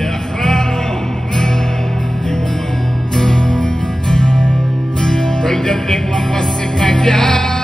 Viajaron de mamão. Prende a tecla.